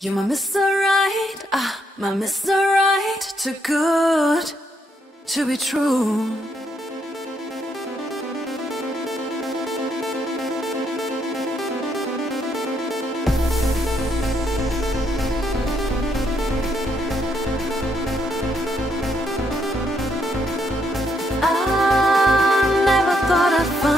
You're my Mr. Right, ah, my Mr. Right, too good to be true.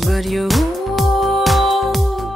But you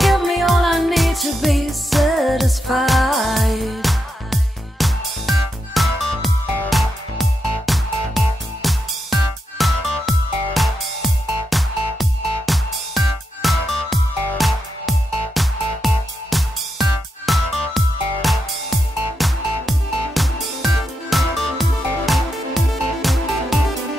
give me all I need to be.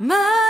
My